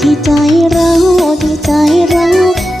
ที่ใจเราที่ใจเรา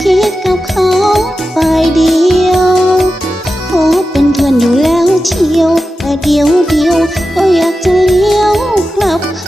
คิดกับเขาฝ่ายเดียวโอ้เป็นเพื่อนอยู่แล้วเที่ยว แต่เดียวเดียว ก็อยากจะเลี้ยวกลับค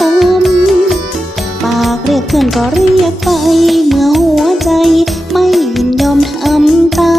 ำปากเรียกเพื่อนก็เรียกไป เมื่อหัวใจไม่ยินยอมทำตา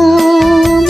ม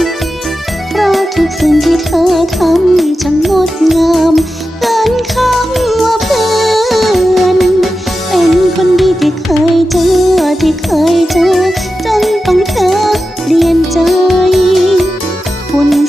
เพราะทุกสิ่งที่เธอทำฉันงดงาม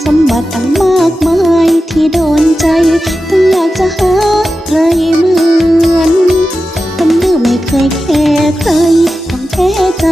สมบัติตั้งมากมายที่โดนใจตั้งอยากจะหาใครเหมือนคนดื้อไม่เคยแคร์ใครต้องแค่ใจ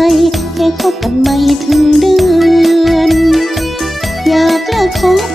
แค่คบกันไม่ถึงเดือน อยากเละของ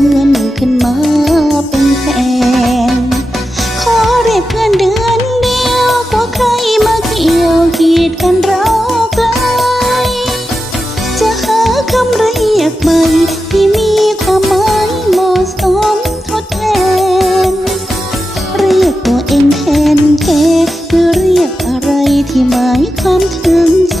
ที่หมายความถึงแฟ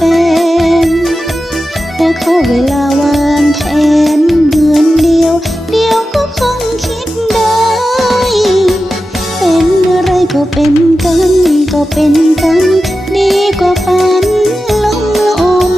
น แต่ขอเวลาวางแผนเดือนเดียว เดียวก็คงคิดได้ เป็นอะไรก็เป็นกัน ก็เป็นกัน ดีกว่าฝันลมลม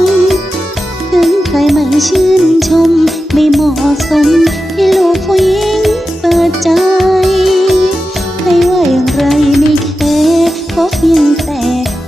ถึงใครไม่ชื่นชม ไม่เหมาะสมที่ลูกผู้หญิงเปิดใจ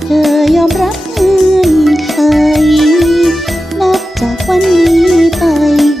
เธอยอมรับเงื่อนไขนับจากวันนี้ไป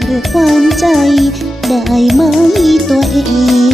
หรือความใจได้ไหมตัวเอง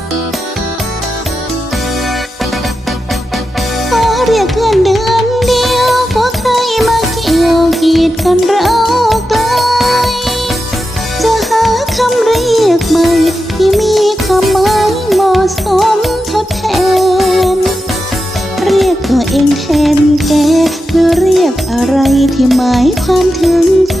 ที่หมายความถึงแฟ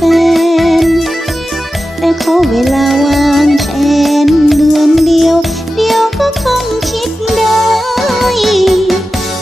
นแต่ขอเวลาวางแผนเดือนเดียว เดียวก็คงคิดได้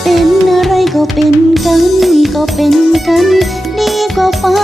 เป็นอะไรก็เป็นกันก็เป็นกัน ดีกว่าฝัน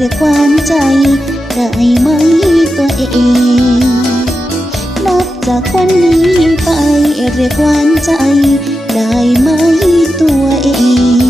เรียกหวานใจ ได้ไหมตัวเอง นับจากวันนี้ไปเรียกหวานใจ ได้ไหมตัวเอง